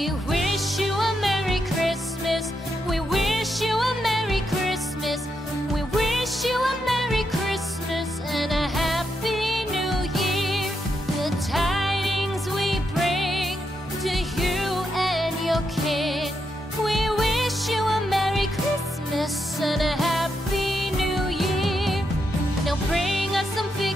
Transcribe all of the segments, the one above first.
We wish you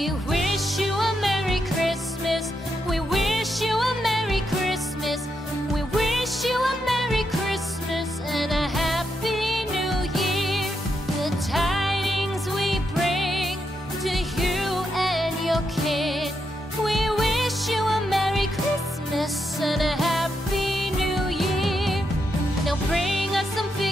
We wish you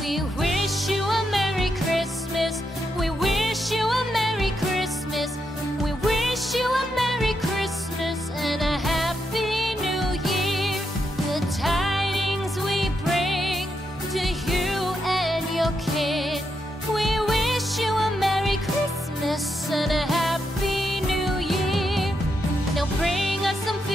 We wish you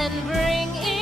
and bring it.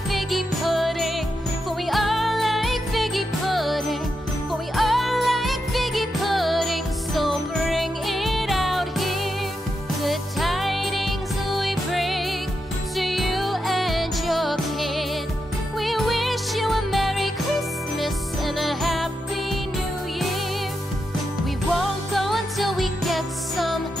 some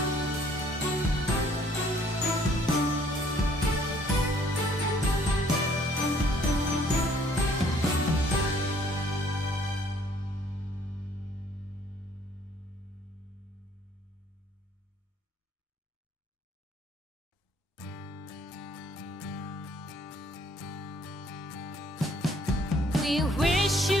only wish you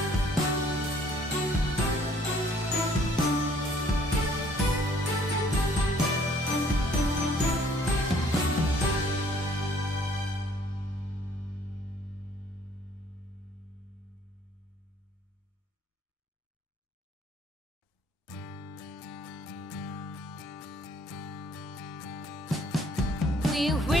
we.